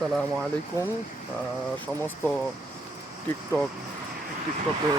আসসালামু আলাইকুম। সমস্ত টিকটক, টিকটকে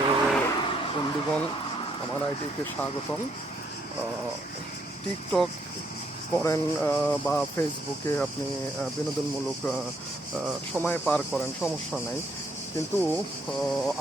বন্ধুগণ, আমার আইডিকে স্বাগতম। টিকটক করেন বা ফেসবুকে আপনি বিনোদনমূলক সময় পার করেন, সমস্যা নাই। কিন্তু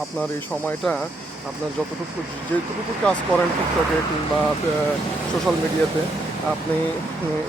আপনার এই সময়টা, আপনার যতটুকু, যেটুকু কাজ করেন টিকটকে কিংবা সোশ্যাল মিডিয়াতে, আপনি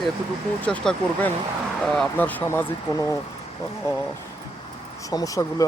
এতটুকু চেষ্টা করবেন আপনার সামাজিক কোনো সমস্যাগুলো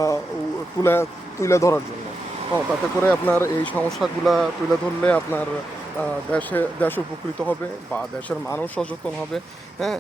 তুলে তুলে ধরার জন্য। তাতে করে আপনার এই সমস্যাগুলো তুলে ধরলে আপনার দেশে, দেশ উপকৃত হবে বা দেশের মানুষ সচেতন হবে। হ্যাঁ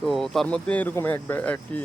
তো তার মধ্যে এরকম এক একটি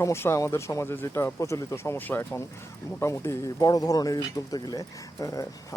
সমস্যা আমাদের সমাজে যেটা প্রচলিত সমস্যা এখন মোটামুটি বড় ধরনের বলতে গেলে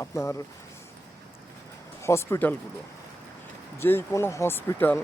আপনার হসপিটালগুলো। যেই কোনো হসপিটাল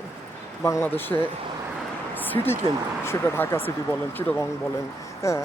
বাংলাদেশে সিটি কেন্দ্র, সেটা ঢাকা সিটি বলেন, চিটগং বলেন হ্যাঁ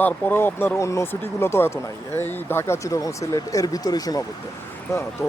তারপরেও আপনার অন্য সিটিগুলো তো এত নাই। এই ঢাকা, চিটগং, সিলেট, এর ভিতরে সীমাবদ্ধ। হ্যাঁ তো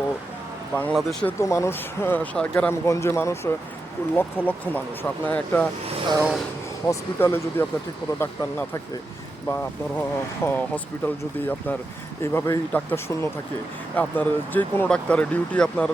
বাংলাদেশে তো মানুষ গ্রামগঞ্জে মানুষ লক্ষ লক্ষ মানুষ। আপনার একটা হসপিটালে যদি আপনার ঠিকমতো ডাক্তার না থাকে বা আপনার হসপিটাল যদি আপনার এইভাবেই ডাক্তার শূন্য থাকে, আপনার যে কোনো ডাক্তারের ডিউটি আপনার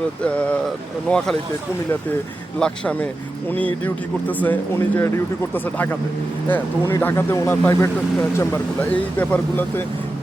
নোয়াখালীতে, কুমিল্লাতে, লাকসামে উনি ডিউটি করতেছে, উনি যে ডিউটি করতেছে ঢাকাতে হ্যাঁ তো উনি ঢাকাতে ওনার প্রাইভেট চেম্বারগুলো এই ব্যাপারগুলোতে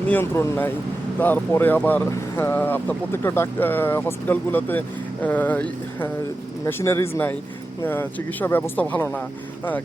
নিয়ন্ত্রণ নাই। তারপরে আবার আপনার প্রত্যেকটা ডাক হসপিটালগুলোতে মেশিনারিজ নাই। চিকিৎসা ব্যবস্থা ভালো না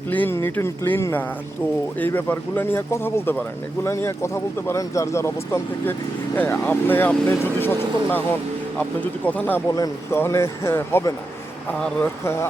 ক্লিন নিট অ্যান্ড ক্লিন না, তো এই ব্যাপারগুলো নিয়ে কথা বলতে পারেন। এগুলো নিয়ে কথা বলতে পারেন, যার যার অবস্থান থেকে আপনি আপনি যদি সচেতন না হন, আপনি যদি কথা না বলেন, তাহলে হবে না। আর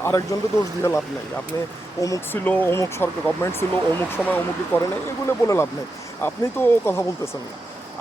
আরেকজনকে দোষ দিয়ে লাভ নেই। আপনি অমুক ছিল, অমুক সরকার গভর্নমেন্ট ছিল, অমুক সময় অমুকই করে নাই, এগুলো বলে লাভ নেই। আপনি তো কথা বলতেছেন না।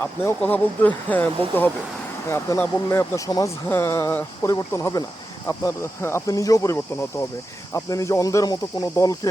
আপনিও কথা বলতে বলতে হবে। আপনি না বললে আপনার সমাজ পরিবর্তন হবে না। আপনার, আপনি নিজেও পরিবর্তন হতে হবে। আপনি নিজে অন্ধের মতো কোনো দলকে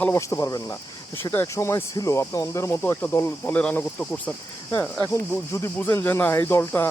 ভালোবাসতে পারবেন না। সেটা এক সময় ছিল। আপনি অন্ধের মতো একটা দল, দলের আনুগত্য করছেন। হ্যাঁ এখন যদি বুঝেন যে না, এই দলটা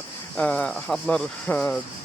আপনার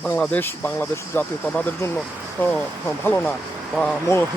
বাংলাদেশ বাংলাদেশ জাতীয়তাবাদের জন্য ভালো না বা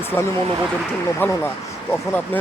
ইসলামী মৌলবোধের জন্য ভালো না, তখন আপনি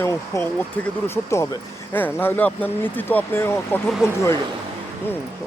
ওর থেকে দূরে সরতে হবে। হ্যাঁ না হলে আপনার নীতি তো আপনি কঠোরপন্থী হয়ে গেলেন। হুম তো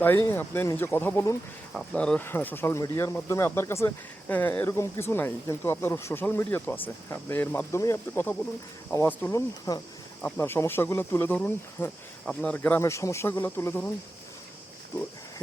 তাই আপনি নিজে কথা বলুন। আপনার সোশ্যাল মিডিয়ার মাধ্যমে আপনার কাছে এরকম কিছু নাই কিন্তু আপনার সোশ্যাল মিডিয়া তো আছে। আপনি এর মাধ্যমেই আপনি কথা বলুন আওয়াজ তুলুন হ্যাঁ, আপনার সমস্যাগুলো তুলে ধরুন হ্যাঁ, আপনার গ্রামের সমস্যাগুলো তুলে ধরুন। তো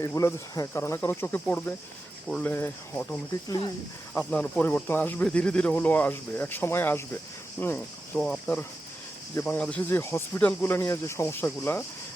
এগুলো কারও না কারও চোখে পড়বে পড়লে অটোমেটিকলি আপনার পরিবর্তন আসবে ধীরে ধীরে হলেও আসবে এক সময় আসবে। তো আপনার যে বাংলাদেশে যে হসপিটালগুলো নিয়ে যে সমস্যাগুলো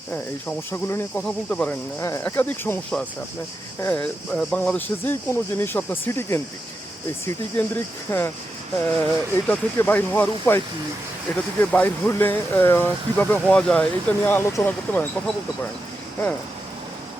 হ্যাঁ, এই সমস্যাগুলো নিয়ে কথা বলতে পারেন হ্যাঁ, একাধিক সমস্যা আছে। আপনি হ্যাঁ, বাংলাদেশে যে কোনো জিনিস আপনার সিটি কেন্দ্রিক এই সিটি কেন্দ্রিক এইটা থেকে বাইর হওয়ার উপায় কি? এটা থেকে বাইর হলে কীভাবে হওয়া যায়? এটা নিয়ে আলোচনা করতে পারেন কথা বলতে পারেন হ্যাঁ।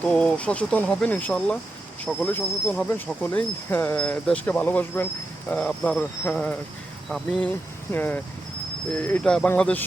তো সচেতন হবেন ইনশাল্লাহ সকলেই সচেতন হবেন সকলেই দেশকে ভালোবাসবেন। আপনার আমি এটা বাংলাদেশ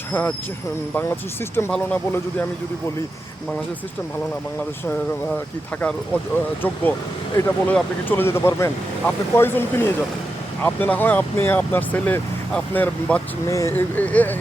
বাংলাদেশের সিস্টেম ভালো না বলে যদি আমি যদি বলি, বাংলাদেশের সিস্টেম ভালো না, বাংলাদেশের কি থাকার যোগ্য, এটা বলে আপনি কি চলে যেতে পারবেন? আপনি কয়জনকে নিয়ে যাবেন? আপনি না হয় আপনি আপনার ছেলে, আপনার বাচ্চা, মেয়ে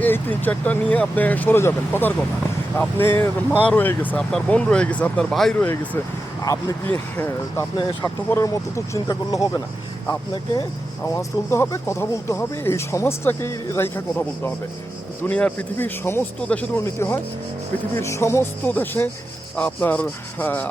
এই তিন চারটা নিয়ে আপনি সরে যাবেন, কথার কথা। আপনার মা রয়ে গেছে আপনার বোন রয়ে গেছে আপনার ভাই রয়ে গেছে আপনি কি হ্যাঁ, আপনি স্বার্থপরের মতো তো চিন্তা করলে হবে না। আপনাকে আওয়াজ তুলতে হবে কথা বলতে হবে এই সমাজটাকেই রাইখা কথা বলতে হবে। দুনিয়ার পৃথিবীর সমস্ত দেশে দুর্নীতি হয় পৃথিবীর সমস্ত দেশে আপনার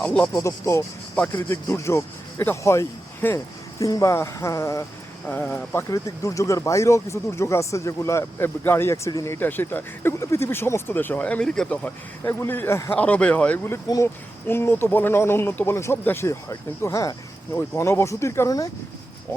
আল্লাহ প্রদত্ত প্রাকৃতিক দুর্যোগ এটা হয় হ্যাঁ কিংবা আহ, প্রাকৃতিক দুর্যোগের বাইরেও কিছু দুর্যোগ আছে, যেগুলো গাড়ি অ্যাক্সিডেন্ট এটা, সেটা, এগুলো পৃথিবীর সমস্ত দেশে হয় আমেরিকাতে হয়, এগুলি আরবে হয়, এগুলি কোনো উন্নত বলেন, অনুন্নত বলেন, সব দেশেই হয়, কিন্তু হ্যাঁ ওই ঘনবসতির কারণে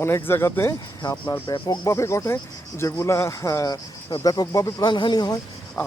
অনেক জায়গাতে আপনার ব্যাপকভাবে ঘটে, যেগুলা ব্যাপকভাবে প্রাণহানি হয়,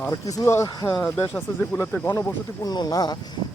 আর কিছু দেশ আছে যেগুলোতে ঘনবসতিপূর্ণ না,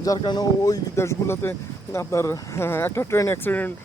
যার কারণে ওই দেশগুলোতে আপনার একটা ট্রেন অ্যাক্সিডেন্ট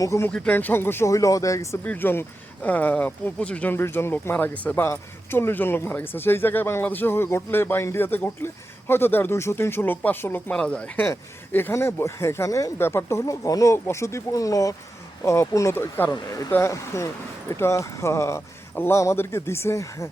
মুখোমুখি ট্রেন সংঘর্ষ হইলেও দেখা গেছে বিশ জন আহ, পঁচিশ জন বিশ জন লোক মারা গেছে বা চল্লিশ জন লোক মারা গেছে। সেই জায়গায় বাংলাদেশে ঘটলে বা ইন্ডিয়াতে ঘটলে হয়তো দেড় দুইশো তিনশো লোক পাঁচশো লোক মারা যায়। হ্যাঁ এখানে এখানে ব্যাপারটা হলো ঘনবসতিপূর্ণ আহ, পূর্ণত কারণে। এটা এটা আল্লাহ আমাদেরকে দিছে হ্যাঁ,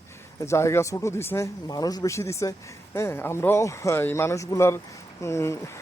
জায়গা ছোট দিছে মানুষ বেশি দিছে হ্যাঁ আমরাও এই মানুষগুলার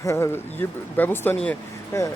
হ্যাঁ, ইয়ে ব্যবস্থা নিয়ে হ্যাঁ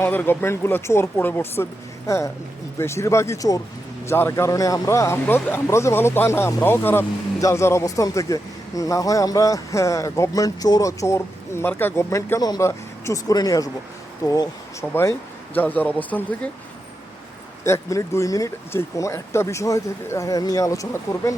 আমাদের গভর্নমেন্টগুলো চোর পড়ে পড়ছে। হ্যাঁ বেশিরভাগই চোর। যার কারণে আমরা আমরা আমরা যে ভালো তা না, আমরাও খারাপ যার যার অবস্থান থেকে। না হয় আমরা গভর্নমেন্ট চোর চোর মার্কা গভর্নমেন্ট কেন আমরা চুজ করে নিয়ে আসব? তো সবাই যার যার অবস্থান থেকে এক মিনিট, দুই মিনিট যে কোনো একটা বিষয় থেকে নিয়ে আলোচনা করবেন।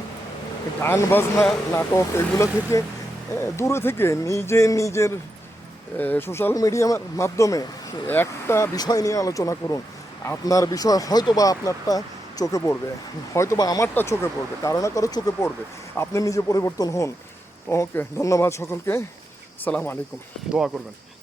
গান, বাজনা, নাটক, এগুলো থেকে দূরে থেকে নিজে নিজের সোশ্যাল মিডিয়ার মাধ্যমে একটা বিষয় নিয়ে আলোচনা করুন। আপনার বিষয় হয়তো বা আপনারটা চোখে পড়বে। হয়তো বা আমারটা চোখে পড়বে। কারও না কারও চোখে পড়বে। আপনি নিজে পরিবর্তন হন। ওকে, ধন্যবাদ সকলকে। সালাম আলাইকুম। দোয়া করবেন।